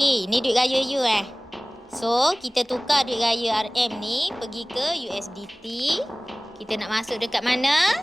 Okay, ni duit raya you eh. So, kita tukar duit raya RM ni pergi ke USDT. Kita nak masuk dekat mana?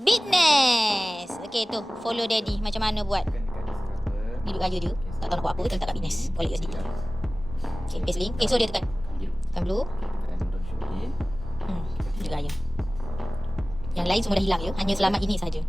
Bitness. Okay, tu. Follow daddy. Macam mana buat? Ni duit raya dia. Tak tahu nak buat apa. Kita letak kat Bitness. Wallet USDT. Okay, paste link. Okay, so dia tekan. Tekan blue. Hmm, duit raya. Yang lain semua dah hilang ya. Hanya selamat ini saja.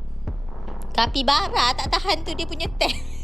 Kapibara tak tahan tu dia punya tag.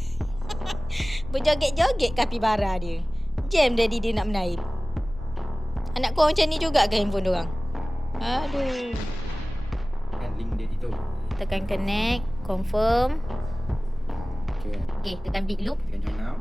Berjoget-joget kapibara dia. Jam daddy dia nak menaip. Anak kau macam ni juga ke handphone diorang? Aduh. Kan link dia itu. Tekan connect, confirm. Okay. Okay, tekan big loop. Tekan join now.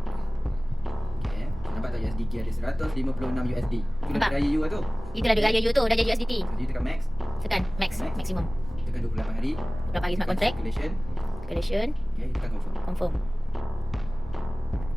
Okay. Nampak tak USDT ada 156 USD. Itu dah raya you lah tu. Itulah duit raya you tu. Dah jadi USDT. Jadi tekan max. Tekan max, Max. maximum. Tekan 28 hari. Berapa hari smart Tekan contract? Calculation. Calculation, Okay. Tekan confirm. confirm.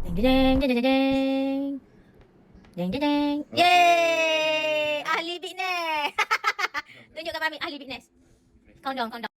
Jeng jeng jeng jeng jeng jeng. Jeng jeng jeng. Yeay! Ahli fitness. Tunjukkan mami ahli fitness. Countdown, countdown.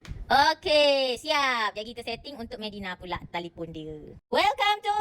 Okay, siap. Jadi kita setting untuk Medina pula telefon dia. Welcome to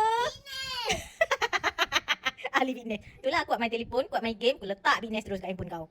Ahli fitness. Itulah kuat main telefon, kuat main game, aku letak fitness terus kat handphone kau.